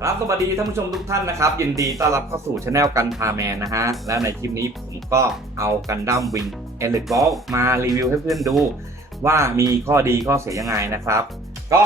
ครับสวัสดีท่านผู้ชมทุกท่านนะครับ ยินดีต้อนรับเข้าสู่ช anel กันพาแมนนะฮะ และในคลิปนี้ผมก็เอากันดั้มวิงเอลิทบอลมารีวิวให้เพื่อนดูว่ามีข้อดีข้อเสียยังไงนะครับ ก็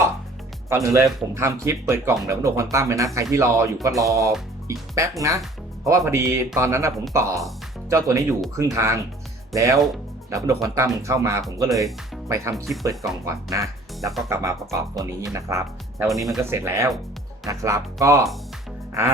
ก่อนอื่นเลยผมทำคลิปเปิดกล่องเดี๋ยวมันโดนคอนตั้มไปนะ ใครที่รออยู่ก็รออีกแป๊บนะ เพราะว่าพอดีตอนนั้นนะผมต่อเจ้าตัวนี้อยู่ครึ่งทาง แล้วดับเบิลควอนตัมเข้ามาผมก็เลยไปทำคลิปเปิดกล่องก่อนนะ แล้วก็กลับมาประกอบตัวนี้นะครับ แล้ววันนี้มันก็เสร็จแล้ว นะครับก็อ่า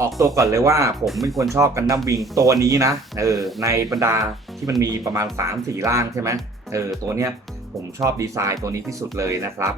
ออกตัวก่อนเลยว่าผมเป็นคนชอบกันดั้มวิงตัวนี้นะเออในบรรดาที่มันมีประมาณ 3-4 ร่างใช่ไหมเออตัวเนี้ยผมชอบดีไซน์ตัวนี้ที่สุดเลยนะครับ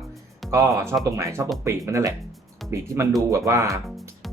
ก็ชอบตรงไหนชอบตรงปีกมันนั่นแหละ ปีกที่มันดูแบบว่า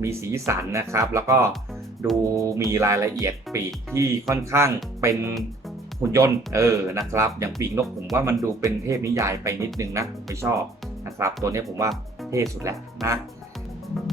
มีสีสันนะครับ แล้วก็ดูมีรายละเอียดปีกที่ค่อนข้างเป็นหุ่นยนต์เออนะครับ อย่างปีกนกผมว่ามันดูเป็นเทพนิยายไปนิดนึงนะผมไม่ชอบ นะครับ ตัวนี้ผมว่าเท่สุดแล้วนะ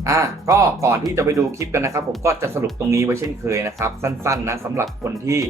อะก็ก่อนที่จะไปดูคลิปกันนะครับ ผมก็จะสรุปตรงนี้ไว้เช่นเคยนะครับ สั้นๆนะสำหรับคนที่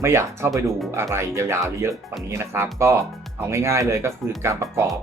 ไม่อยากเข้าไปดูอะไรยาวๆเยอะๆกว่านี้นะครับ ก็เอาง่าย ๆ เลยก็คือการประกอบ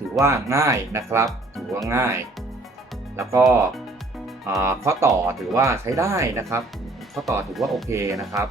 ถือว่าง่ายนะครับ ถือว่าง่าย แล้วก็ข้อต่อถือว่าใช้ได้นะครับ ข้อต่อถือว่าโอเคนะครับ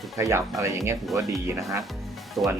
จุดขยับอะไรอย่างเงี้ยถือว่าดีนะฮะส่วน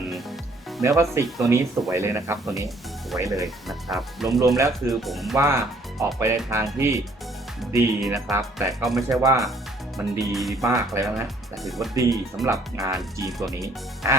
เนื้อพลาสติกตัวนี้สวยเลยนะครับ ตัวนี้สวยเลยนะครับ รวมๆแล้วคือผมว่าออกไปในทางที่ดีนะครับ แต่ก็ไม่ใช่ว่ามันดีมากแล้วนะ แต่ถือว่าดีสำหรับงานจีนตัวนี้อะ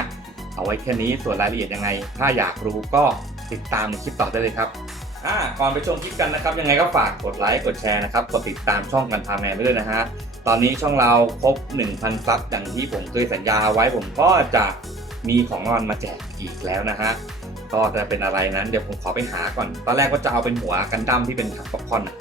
เอาไว้แค่นี้ส่วนรายละเอียดยังไง ถ้าอยากรู้ก็ติดตามในคลิปต่อได้เลยครับอ่าก่อนไปชมคลิปกันนะครับ ยังไงก็ฝากกดไลค์กดแชร์นะครับกดติดตามช่องกันพาแมนด้วยนะฮะตอนนี้ช่องเราครบ 1,000 ซับอย่างที่ผมเคยสัญญาไว้ผมก็จะ มีของรางวัลมาแจกอีกแล้วนะฮะก็จะเป็นอะไรนั้นเดี๋ยวผมขอไปหาก่อน ตอนแรกก็จะเอาเป็นหัวกันดั้มที่เป็นถังป๊อปคอนนะ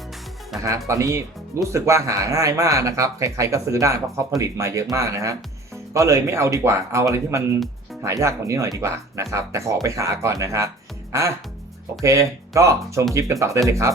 นะฮะตอนนี้รู้สึกว่าหาง่ายมากนะครับ ใครๆก็ซื้อได้เพราะเขาผลิตมาเยอะมากนะฮะก็เลยไม่เอาดีกว่า เอาอะไรที่มันหายากกว่านี้หน่อยดีกว่านะครับ แต่ขอไปหาก่อนนะฮะอะโอเค ก็ชมคลิปกันต่อได้เลยครับ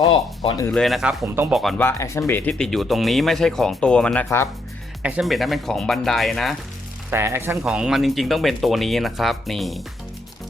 ก็ก่อนอื่นเลยนะครับ ผมต้องบอกก่อนว่า Action b a s ที่ติดอยู่ตรงนี้ไม่ใช่ของตัวมันนะครับ Action b a s นั้นเป็นของบันไดนะ แต่ Action ของมันจริง ๆ ต้องเป็นตัวนี้นะครับ นี่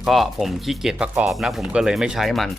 ก็ผมขี้เกียจประกอบนะ ผมก็เลยไม่ใช้มัน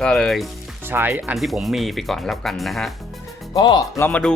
ก็เลยใช้อันที่ผมมีไปก่อนแล้วกันนะฮะก็เรามาดู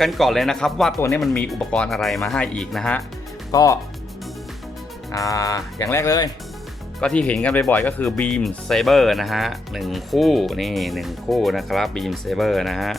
กันก่อนเลยนะครับ ว่าตัวนี้มันมีอุปกรณ์อะไรมาให้อีกนะฮะก็อ่าอย่างแรกเลย ก็ที่เห็นกันบ่อยๆก็คือ Beam Saber นะฮะหนึ่งคู่นี่หนึ่งคู่นะครับ Beam Saber นะฮะ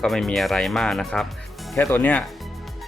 ก็ไม่มีอะไรมากนะครับ แค่ตัวเนี้ย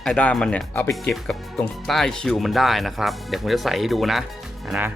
ไอ้ด้ามมันเนี่ยเอาไปเก็บกับตรงใต้ชิวมันได้นะครับ เดี๋ยวผมจะใส่ให้ดูนะนะ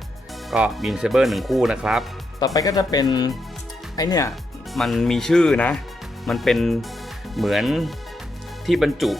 ก็ Beam Saber หนึ่งคู่นะครับ ต่อไปก็จะเป็นไอเนี่ยมันมีชื่อนะ มันเป็นเหมือนที่บรรจุ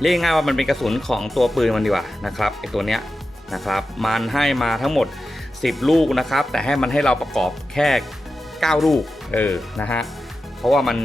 เรียกง่ายว่ามันเป็นกระสุนของตัวปืนมันดีกว่านะครับไอตัวเนี้ยนะครับ มันให้มาทั้งหมด 10 ลูกนะครับ แต่ให้มันให้เราประกอบแค่ 9 ลูกเออนะฮะเพราะว่ามัน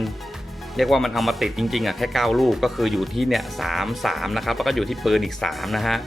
เรียกว่ามันเอามาติดจริงๆอะแค่ 9 ลูกก็คืออยู่ที่เนี่ยสามสามนะครับแล้วก็อยู่ที่ปืนอีก 3 นะฮะ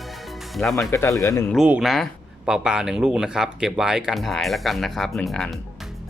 แล้วมันก็จะเหลือ 1 ลูกนะ เปล่าๆหนึ่งลูกนะครับ เก็บไว้กันหายแล้วกันนะครับ 1 อัน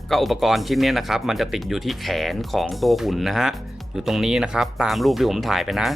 ก็อุปกรณ์ชิ้นเนี้ยนะครับ มันจะติดอยู่ที่แขนของตัวหุ่นนะฮะอยู่ตรงนี้นะครับตามรูปที่ผมถ่ายไปนะ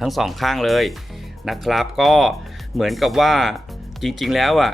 ทั้งสองข้างเลยนะครับ ก็เหมือนกับว่าจริงๆแล้วอะ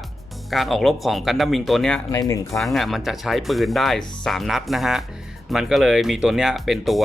การออกรบของกันดัมวิงตัวเนี้ยใน 1 ครั้งอะมันจะใช้ปืนได้ 3 นัดนะฮะ มันก็เลยมีตัวเนี้ยเป็นตัว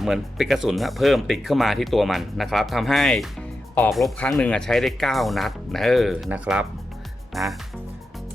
เหมือนป็นกระสุนเพิ่มติดเข้ามาที่ตัวมันนะครับทำให้ออกรบครั้งหนึ่งอะใช้ได้ 9 นัดเออนะครับนะ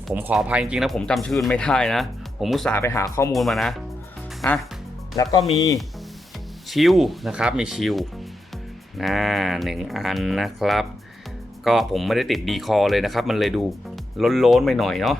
ผมขออภัยจริงๆนะผมจำชื่อไม่ได้นะ ผมอุตส่าห์ไปหาข้อมูลมานะอะแล้วก็มีชิวนะครับมีชิวนะหนึ่งอันนะครับ ก็ผมไม่ได้ติดดีคอเลยนะครับ มันเลยดูล้นๆไปหน่อยเนาะ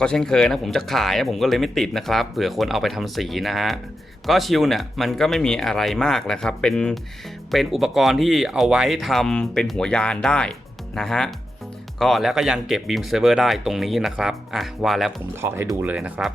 ก็เช่นเคยนะผมจะขายนะผมก็เลยไม่ติดนะครับเผื่อคนเอาไปทำสีนะฮะก็ชิลเนี่ยมันก็ไม่มีอะไรมากนะครับ เป็นเป็นอุปกรณ์ที่เอาไว้ทำเป็นหัวยานได้นะฮะก็แล้วก็ยังเก็บบีมเซอร์เวอร์ได้ตรงนี้นะครับอะว่าแล้วผมถอดให้ดูเลยนะครับ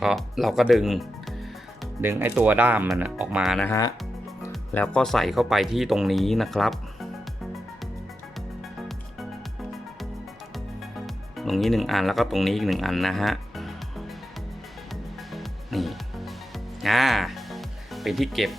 ก็เราก็ดึงดึงไอ้ตัวด้ามมันออกมานะฮะ แล้วก็ใส่เข้าไปที่ตรงนี้นะครับ ตรงนี้หนึ่งอันแล้วก็ตรงนี้อีกหนึ่งอันนะฮะ นี่ อ่า เป็นที่เก็บ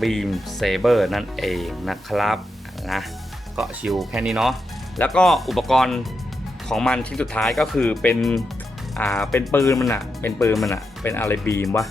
บีมเซเบอร์นั่นเองนะครับ นะ ก็ชิวแค่นี้เนาะ แล้วก็อุปกรณ์ของมันชิ้นสุดท้ายก็คือเป็น อ่า เป็นปืนมันอะเป็นปืนมันอะเป็นอะไรบีมวะ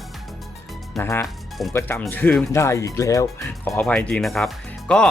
นะฮะ ผมก็จำชื่อไม่ได้อีกแล้ว ขออภัยจริงนะครับ ก็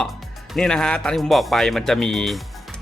นี่นะฮะตามที่ผมบอกไปมันจะมี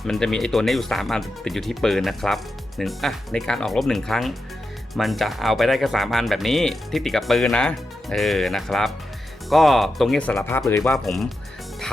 มันจะมีไอตัวนี้อยู่ 3 อันติดอยู่ที่ปืนนะครับหนึ่งอะในการออกรบหนึ่งครั้ง มันจะเอาไปได้แค่สามอันแบบนี้ที่ติดกับปืนนะเออนะครับ ก็ตรงนี้สารภาพเลยว่าผมท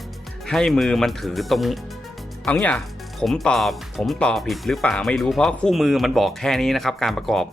ำให้มือมันถือตรงเอางี้อะผมตอบผมตอบผิดหรือเปล่าไม่รู้เพราะคู่มือมันบอกแค่นี้นะครับ การประกอบ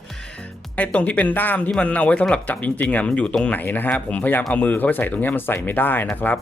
ไอ้ตรงที่เป็นด้ามที่มันเอาไว้สำหรับจับจริงๆอะมันอยู่ตรงไหนนะฮะผมพยายามเอามือเข้าไปใส่ตรงนี้มันใส่ไม่ได้นะครับ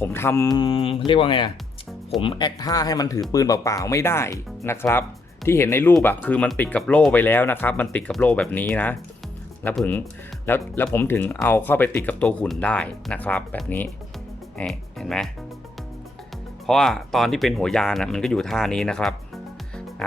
ผมทำเรียกว่าไงอะผมแอคท่าให้มันถือปืนเปล่าๆไม่ได้นะครับ ที่เห็นในรูปอะคือมันติดกับโล่ไปแล้วนะครับ มันติดกับโล่แบบนี้นะ แล้วถึงแล้วแล้วผมถึงเอาเข้าไปติดกับตัวหุ่นได้นะครับ แบบนี้เห็นไหมเพราะว่าตอนที่เป็นหัวยานอะมันก็อยู่ท่านี้นะครับ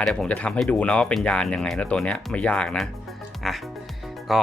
เดี๋ยวผมจะทำให้ดูนะว่าเป็นยานยังไงนะตัวเนี้ยไม่ยากนะ อะก็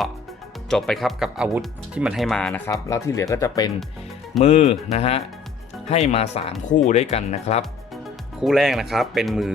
จบไปครับกับอาวุธที่มันให้มานะครับ แล้วที่เหลือก็จะเป็นมือนะฮะให้มา 3 คู่ด้วยกันนะครับ คู่แรกนะครับเป็นมือ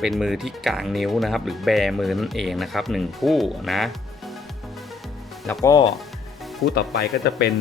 เป็นมือที่กลางนิ้วนะครับ หรือแบมือนั่นเองนะครับ 1 คู่นะแล้วก็คู่ต่อไปก็จะเป็น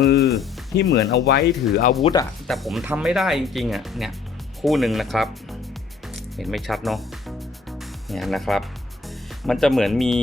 มือที่เหมือนเอาไว้ถืออาวุธอะแต่ผมทำไม่ได้จริงๆอะเนี่ยคู่หนึ่งนะครับ เห็นไม่ชัดเนาะเนี่ยนะครับ มันจะเหมือนมี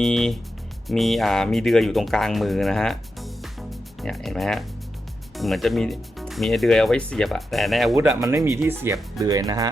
มีอ่ามีเดือยอยู่ตรงกลางมือนะฮะเนี่ยเห็นไหมฮะเหมือนจะมีมีเดือยเอาไว้เสียบอะแต่ในอาวุธอะมันไม่มีที่เสียบเดือยนะฮะ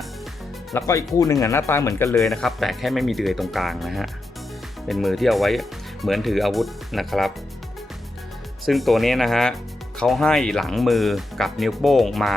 แล้วก็อีกคู่หนึ่งอะหน้าตาเหมือนกันเลยนะครับ แต่แค่ไม่มีเดือยตรงกลางนะฮะเป็นมือที่เอาไว้เหมือนถืออาวุธนะครับ ซึ่งตัวนี้นะฮะเขาให้หลังมือกับนิ้วโป้งมา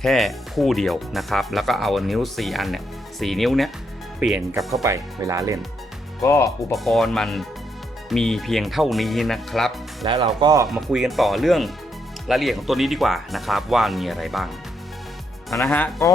แค่คู่เดียวนะครับ แล้วก็เอานิ้ว 4 อันเนี่ยสนิ้วเนี้ยเปลี่ยนกลับเข้าไปเวลาเล่น ก็อุปกรณ์มันมีเพียงเท่านี้นะครับ และเราก็มาคุยกันต่อเรื่องรายละเอียดของตัวนี้ดีกว่านะครับ ว่ามีอะไรบ้างนะฮะก็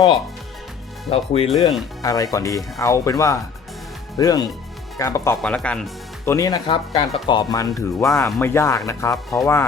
เราคุยเรื่องอะไรก่อนดี เอาเป็นว่าเรื่องการประกอบก่อนละกัน ตัวนี้นะครับการประกอบมันถือว่าไม่ยากนะครับ เพราะว่า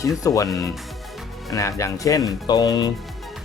ชิ้นส่วนนะอย่างเช่นตรง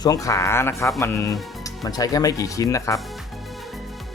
ช่วงขานะครับมันมันใช้แค่ไม่กี่ชิ้นนะครับ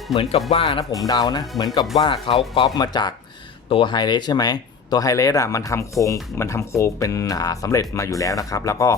เหมือนกับว่านะผมเดานะ เหมือนกับว่าเขาก๊อปมาจากตัวไฮเลสใช่ไหมตัวไฮเลสอะมันทำโครงมันทำโครงเป็นสำเร็จมาอยู่แล้วนะครับ แล้วก็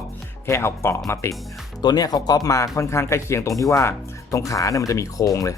แค่เอาเกราะมาติด ตัวเนี้ยเขาก๊อปมาค่อนข้างใกล้เคียงตรงที่ว่าตรงขาเนี่ยมันจะมีโครงเลย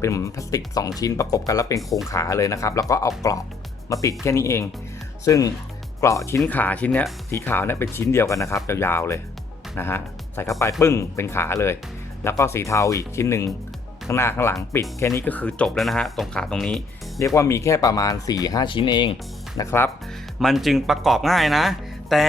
เป็นเหมือนพลาสติก 2 ชิ้นประกบกันแล้วเป็นโครงขาเลยนะครับ แล้วก็เอาเกราะมาติดแค่นี้เอง ซึ่งเกราะชิ้นขาชิ้นเนี้ยสีขาวเนี่ยเป็นชิ้นเดียวกันนะครับยาวๆเลยนะฮะใส่เข้าไปปึ้งเป็นขาเลย แล้วก็สีเทาอีกชิ้นหนึ่ง ข้างหน้าข้างหลังปิด แค่นี้ก็คือจบแล้วนะฮะตรงขาตรงนี้ เรียกว่ามีแค่ประมาณ 4-5 ชิ้นเองนะครับ มันจึงประกอบง่ายนะ แต่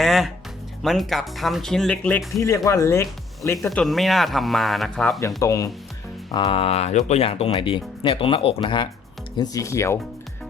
มันกลับทำชิ้นเล็กๆ ที่เรียกว่าเล็กเล็กถ้าจนไม่น่าทำมานะครับ อย่างตรงอ่ายกตัวอย่างตรงไหนดีเนี่ยตรงหน้าอกนะฮะชิ้นสีเขียว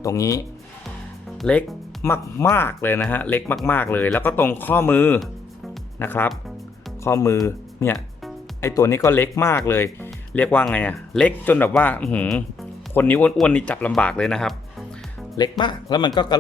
ตรงนี้เล็กมากๆเลยนะฮะเล็กมากๆเลย แล้วก็ตรงข้อมือนะครับ ข้อมือเนี่ยไอตัวนี้ก็เล็กมากเลย เรียกว่าไงอะเล็กจนแบบว่าหืคนนิ้วอ้วนๆนี่จับลำบากเลยนะครับ เล็กมากแล้วมันก็กระ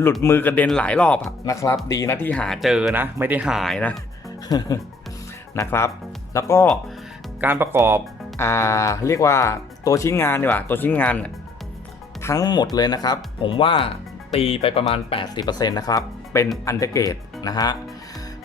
หลุดมือกระเด็นหลายรอบอะนะครับ ดีนะที่หาเจอนะ ไม่ได้หายนะนะครับ แล้วก็การประกอบอ่าเรียกว่าตัวชิ้นงานดีกว่าตัวชิ้นงานทั้งหมดเลยนะครับ ผมว่าตีไปประมาณ 80%นะครับ เป็นอันเดอร์เกตนะฮะ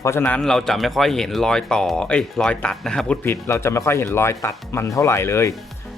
เพราะฉะนั้นเราจะไม่ค่อยเห็นรอยต่อ เอ้ยรอยตัดนะฮะพูดผิด เราจะไม่ค่อยเห็นรอยตัดมันเท่าไหร่เลย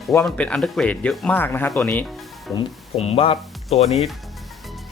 เพราะว่ามันเป็นอันเดอร์เกรดเยอะมากนะฮะตัวนี้ ผมผมว่าตัวนี้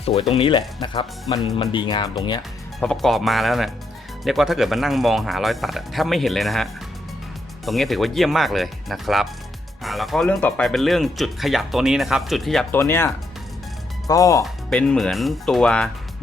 สวยตรงนี้แหละนะครับ มันมันดีงามตรงเนี้ยพอประกอบมาแล้วเนี่ยเรียกว่าถ้าเกิดมานั่งมองหารอยตัดแทบไม่เห็นเลยนะฮะตรงเนี้ยถือว่าเยี่ยมมากเลยนะครับอ่าแล้วก็เรื่องต่อไปเป็นเรื่องจุดขยับตัวนี้นะครับ จุดขยับตัวเนี้ยก็เป็นเหมือนตัว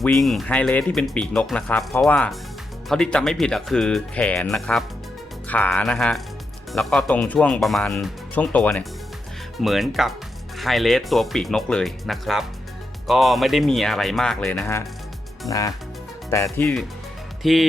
วิงไฮเลทที่เป็นปีกนกนะครับ เพราะว่า เท่าที่จำไม่ผิดอะคือแขนนะครับ ขานะฮะ แล้วก็ตรงช่วงประมาณช่วงตัวเนี่ย เหมือนกับไฮเลตัวปีกนกเลยนะครับ ก็ไม่ได้มีอะไรมากเลยนะฮะนะแต่ที่ที่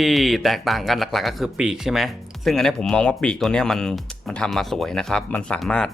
แตกต่างกันหลักๆก็คือปีกใช่ไหมซึ่งอันนี้ผมมองว่าปีกตัวเนี้ยมันมันทำมาสวยนะครับ มันสามารถ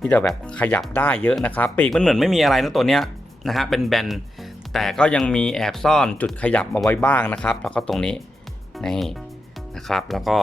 ที่จะแบบขยับได้เยอะนะครับ ปีกมันเหมือนไม่มีอะไรนะตัวเนี้ยนะฮะเป็นแบนแต่ก็ยังมีแอบซ่อนจุดขยับมาไว้บ้างนะครับ แล้วก็ตรงนี้ นี่นะครับ แล้วก็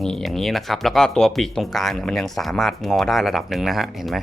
นี่อย่างนี้นะครับ แล้วก็ตัวปีกตรงกลางเนี่ยมันยังสามารถงอได้ระดับหนึ่งนะฮะเห็นไหม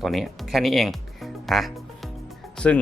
ตัวนี้แค่นี้เองอะซึ่ง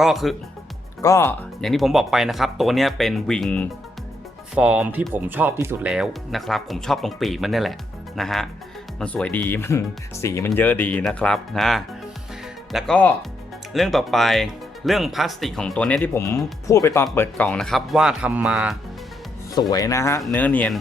ก็คือก็อย่างที่ผมบอกไปนะครับ ตัวนี้เป็นวิงฟอร์มที่ผมชอบที่สุดแล้วนะครับ ผมชอบตรงปีกมันนี่แหละนะฮะมันสวยดีมันสีมันเยอะดีนะครับนะแล้วก็เรื่องต่อไป เรื่องพลาสติกของตัวนี้ที่ผมพูดไปตอนเปิดกล่องนะครับ ว่าทำมาสวยนะฮะเนื้อเนียน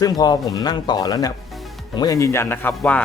ซึ่งพอผมนั่งต่อแล้วเนี่ยผมก็ยังยืนยันนะครับว่า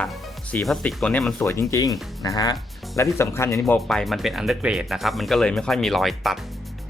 สีพลาสติกตัวนี้มันสวยจริงๆนะฮะและที่สำคัญอย่างที่บอกไปมันเป็นอันเดอร์เกรดนะครับมันก็เลยไม่ค่อยมีรอยตัด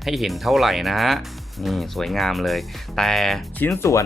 ให้เห็นเท่าไหร่นะฮะนี่สวยงามเลย แต่ชิ้นส่วน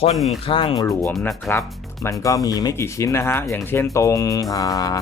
ค่อนข้างหลวมนะครับ มันก็มีไม่กี่ชิ้นนะฮะอย่างเช่นตรงอ่า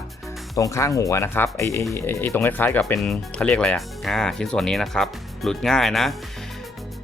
ตรงข้างหัวนะครับไอไอไอ้ไอ้ตรงคล้ายๆกับเป็นเขาเรียกอะไรอะอ่าชิ้นส่วนนี้นะครับ หลุดง่ายนะ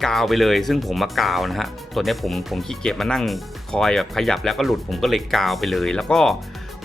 กาวไปเลย ซึ่งผมมากาวนะฮะตัวนี้ผมผมขี้เกียจมานั่งคอยแบบขยับแล้วก็หลุดผมก็เลยกาวไปเลย แล้วก็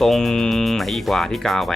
ตรงไหนอีกว่าที่กาวไป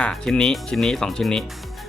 อะชิ้นนี้ชิ้นนี้ 2 ชิ้นนี้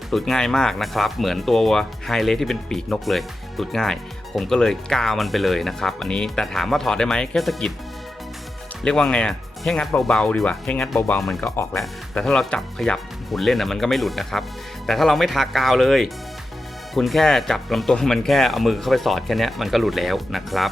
หลุดง่ายมากนะครับ เหมือนตัวไฮเลที่เป็นปีกนกเลยหลุดง่าย ผมก็เลยกาวมันไปเลยนะครับ อันนี้แต่ถามว่าถอดได้ไหมแค่สะกิดเรียกว่าไงอะ แค่งัดเบาๆดีกว่าแค่งัดเบาๆมันก็ออกแล้ว แต่ถ้าเราจับขยับหุ่นเล่นอะมันก็ไม่หลุดนะครับ แต่ถ้าเราไม่ทากาวเลย คุณแค่จับลำตัวมันแค่เอามือเข้าไปสอดแค่นี้มันก็หลุดแล้วนะครับ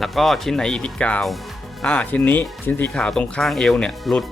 แล้วก็ชิ้นไหนอีกที่กาวอ่าชิ้นนี้ชิ้นสีขาวตรงข้างเอวเนี่ยหลุด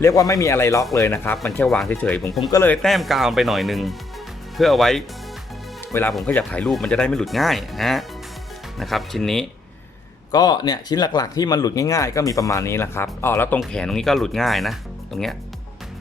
เรียกว่าไม่มีอะไรล็อกเลยนะครับ มันแค่วางเฉยๆผมผมก็เลยแต้มกาวไปหน่อยนึงเพื่อเอาไว้ เวลาผมขยับถ่ายรูปมันจะได้ไม่หลุดง่ายนะนะครับ ชิ้นนี้ ก็เนี่ยชิ้นหลักๆ ที่มันหลุดง่าย ๆ ก็มีประมาณนี้แหละครับอ๋อแล้วตรงแขนตรงนี้ก็หลุดง่ายนะ ตรงเนี้ย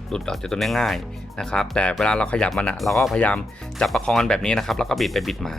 หลุดออกจากตัวเนี้ยง่ายนะครับ แต่เวลาเราขยับมันอะเราก็พยายามจับประคองมันแบบนี้นะครับ แล้วก็บิดไปบิดมา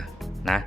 นะ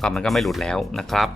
ก็มันก็ไม่หลุดแล้วนะครับ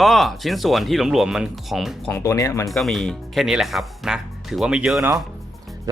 ก็ชิ้นส่วนที่หลวมๆมันของของตัวเนี้ยมันก็มีแค่นี้แหละครับนะถือว่าไม่เยอะเนาะ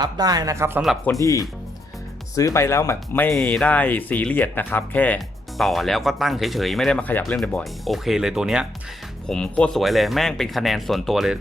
รับได้นะครับสำหรับคนที่ซื้อไปแล้วแบบไม่ได้ซีเรียสนะครับ แค่ต่อแล้วก็ตั้งเฉยๆ ไม่ได้มาขยับเล่นบ่อยโอเคเลยตัวเนี้ย ผมโคตรสวยเลยแม่งเป็นคะแนนส่วนตัวเลย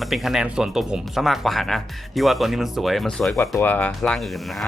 มันเป็นคะแนนส่วนตัวผมซะมากกว่านะ ที่ว่าตัวนี้มันสวยมันสวยกว่าตัวร่างอื่นนะ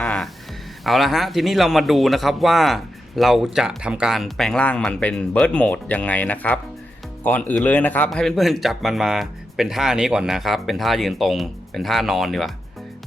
เอาละฮะทีนี้เรามาดูนะครับว่าเราจะทำการแปลงร่างมันเป็นเบิร์ดโหมดยังไงนะครับ ก่อนอื่นเลยนะครับ ให้เพื่อนๆจับมันมาเป็นท่านี้ก่อนนะครับ เป็นท่ายืนตรง เป็นท่านอนดีกว่า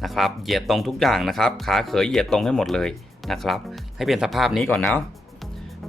นะครับเหยียดตรงทุกอย่างนะครับ ขาเขยเหยียดตรงให้หมดเลยนะครับ ให้เป็นสภาพนี้ก่อนเนาะ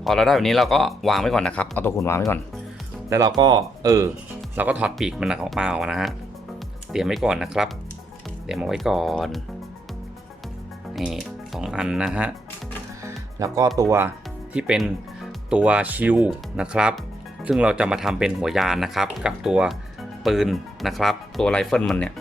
พอเราได้แบบนี้เราก็วางไว้ก่อนนะครับ เอาตัวหุ่นวางไว้ก่อน แล้วเราก็เออเราก็ถอดปีกมันออกมาเอานะฮะเตรียมไว้ก่อนนะครับ เตรียมเอาไว้ก่อนนี่สองอันนะฮะแล้วก็ตัวที่เป็นตัวชิวนะครับ ซึ่งเราจะมาทำเป็นหัวยานนะครับ กับตัวปืนนะครับ ตัวไรเฟิลมันเนี่ย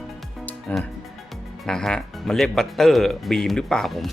นะฮะมันเรียกบัตเตอร์บีมหรือเปล่าผม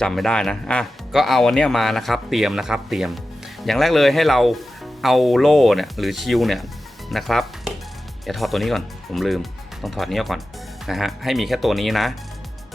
จำไม่ได้นะอะก็เอาอันเนี้ยมานะครับ เตรียมนะครับ เตรียมอย่างแรกเลยให้เรา เอาโล่เนี่ยหรือชิวเนี่ยนะครับเดี๋ยวถอดตัวนี้ก่อนผมลืมต้องถอดนี้ออกก่อนนะฮะให้มีแค่ตัวนี้นะ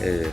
เออ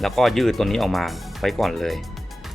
แล้วก็ยืดตัวนี้ออกมาไว้ก่อนเลย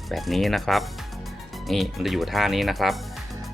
แบบนี้นะครับนี่มันจะอยู่ท่านี้นะครับ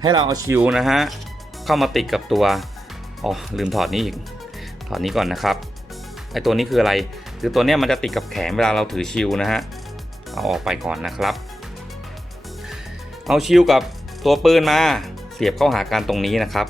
ให้เราเอาชิวนะฮะเข้ามาติดกับตัวอ๋อลืมถอดนี้อีกถอดนี้ก่อนนะครับไอตัวนี้คืออะไรคือตัวเนี้ยมันจะติดกับแขนเวลาเราถือชิวนะฮะเอาออกไปก่อนนะครับ เอาชิวกับ ตัวปืนมาเสียบเข้าหากันตรงนี้นะครับ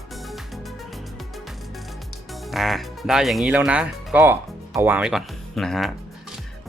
อ่าได้อย่างนี้แล้วนะ ก็เอาวางไว้ก่อนนะฮะ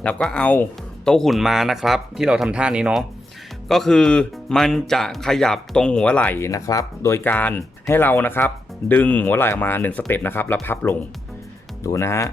แล้วก็เอาโต๊ะหุ่นมานะครับ ที่เราทำท่านี้เนาะก็คือมันจะขยับตรงหัวไหล่นะครับ โดยการให้เรานะครับ ดึงหัวไหล่ออกมา 1 สเต็ปนะครับ แล้วพับลงดูนะฮะ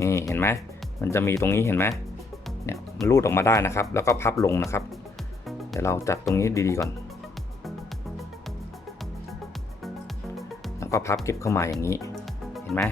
นี่เห็นไหมมันจะมีตรงนี้เห็นไหม เนี่ยมันรูดออกมาได้นะครับ แล้วก็พับลงนะครับ เดี๋ยวเราจัดตรงนี้ดีๆก่อน แล้วก็พับเก็บเข้ามาอย่างนี้เห็นไหม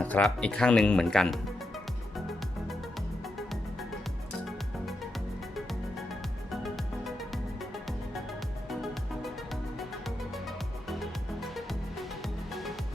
นะครับ อีกข้างหนึ่งเหมือนกัน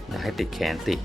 อย่าให้ติดแขนสิ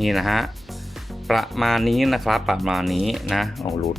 นี่นะฮะประมาณนี้นะครับประมาณนี้นะโอ้หลุด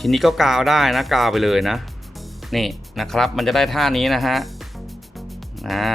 ทีนี้ก็กาวได้นะกาวไปเลยนะ นี่นะครับมันจะได้ท่านี้นะฮะอ่า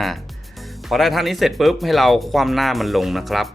พอได้ท่านี้เสร็จปุ๊บให้เราคว่ำหน้ามันลงนะครับ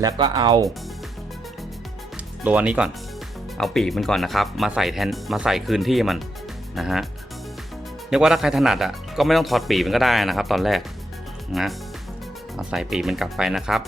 แล้วก็เอาตัวนี้ก่อน เอาปีกมันก่อนนะครับ มาใส่แทนมาใส่คืนที่มันนะฮะเรียกว่าถ้าใครถนัดอะก็ไม่ต้องถอดปีกมันก็ได้นะครับ ตอนแรกนะมาใส่ปีกมันกลับไปนะครับ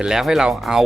สร็จแล้วให้เราเอา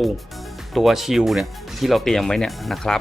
ตัวชิลเนี่ยที่เราเตรียมไว้เนี่ยนะครับ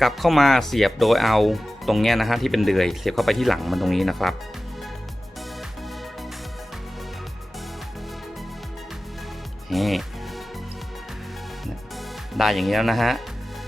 กลับเข้ามาเสียบโดยเอาตรงเนี้ยนะฮะที่เป็นเดือยเสียบเข้าไปที่หลังมันตรงนี้นะครับนี่ได้อย่างนี้แล้วนะฮะ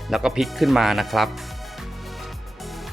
แล้วก็พลิกขึ้นมานะครับ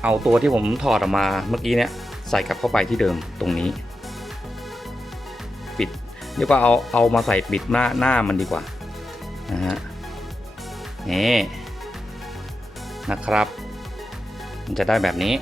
เอาตัวที่ผมถอดออกมาเมื่อกี้เนี่ยใส่กลับเข้าไปที่เดิมตรงนี้ ปิดเรียกว่าเอาเอามาใส่ปิดหน้าหน้ามันดีกว่า นะฮะนี่นะครับ มันจะได้แบบนี้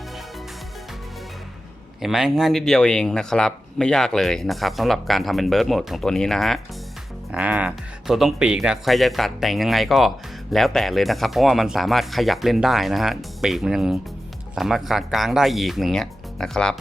เห็นไหมง่ายนิดเดียวเองนะครับ ไม่ยากเลยนะครับสำหรับการทำเป็นเบิร์ดโหมดของตัวนี้นะฮะอ่าส่วนตรงปีกนี่ยใครจะตัดแต่งยังไงก็แล้วแต่เลยนะครับ เพราะว่ามันสามารถขยับเล่นได้นะฮะปีกมันยังสามารถขากลางได้อีกอย่างเงี้ยนะครับ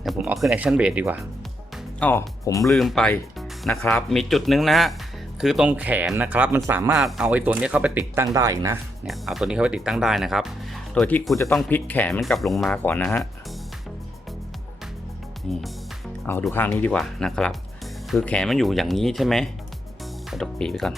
เดี๋ยวผมเอาขึ้นแอคชั่นเบสดีกว่าอ๋อผมลืมไปนะครับ มีจุดนึงนะฮะ คือตรงแขนนะครับ มันสามารถเอาไอ้ตัวนี้เข้าไปติดตั้งได้นะเนี่ยเอาตัวนี้เข้าไปติดตั้งได้นะครับ โดยที่คุณจะต้องพลิกแขนมันกลับลงมาก่อนนะฮะนี่เอาดูข้างนี้ดีกว่านะครับ คือแขนมันอยู่อย่างนี้ใช่ไหมกระดกปีไปก่อน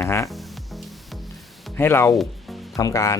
นะฮะให้เราทำการ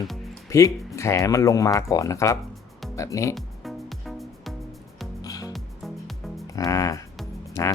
พลิกแขนมันลงมาก่อนนะครับ แบบนี้อ่านะ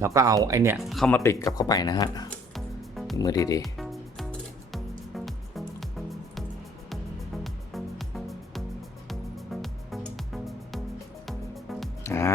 แล้วก็เอาไอเนี่ยเข้ามาติดกับเข้าไปนะฮะมือดีๆอ่า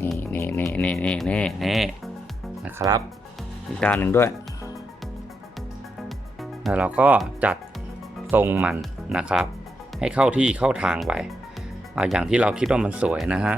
นี่นี่นี่นี่นี่นี่นี่นะครับอีกด้านหนึ่งด้วย แล้วเราก็จัดทรงมันนะครับ ให้เข้าที่เข้าทางไปอาอย่างที่เราคิดว่ามันสวยนะฮะ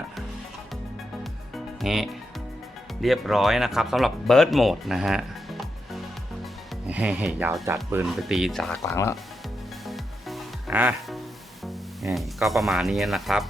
นี่เรียบร้อยนะครับสำหรับเบิร์ดโหมดนะฮะยาวจัดปืนไปตีจากหลังแล้วอะก็ประมาณนี้นะครับ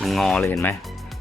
มันงอเลยเห็นไหม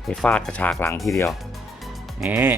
ไปฟาดกระชากหลังทีเดียวนี่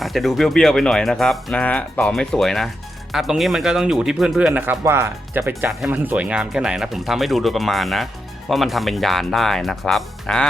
อาจจะดูเบี้ยวๆไปหน่อยนะครับนะฮะต่อไม่สวยนะอะตรงนี้มันก็ต้องอยู่ที่เพื่อนๆนะครับ ว่าจะไปจัดให้มันสวยงามแค่ไหนนะผมทำให้ดูโดยประมาณนะ ว่ามันทำเป็นยานได้นะครับอ่า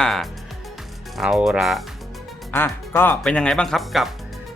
เอาละอะก็เป็นยังไงบ้างครับกับ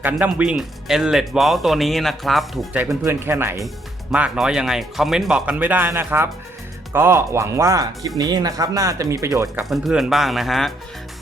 กันดั้มวิงเอเลดวอลตัวนี้นะครับ ถูกใจเพื่อนๆแค่ไหน มากน้อยยังไง คอมเมนต์บอกกันไม่ได้นะครับ ก็หวังว่าคลิปนี้นะครับน่าจะมีประโยชน์กับเพื่อนๆบ้างนะฮะ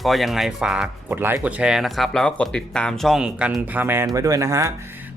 ก็ยังไงฝากกดไลค์กดแชร์นะครับ แล้วก็กดติดตามช่องกันพาแมนไว้ด้วยนะฮะ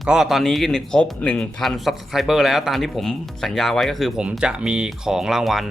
ก็ตอนนี้ครบ 1,000 Subscriber แล้วตามที่ผมสัญญาไว้ก็คือผมจะมีของรางวัล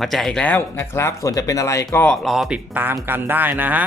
มาแจกอีกแล้วนะครับ ส่วนจะเป็นอะไรก็รอติดตามกันได้นะฮะ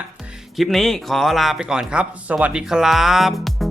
คลิปนี้ขอลาไปก่อนครับ สวัสดีครับ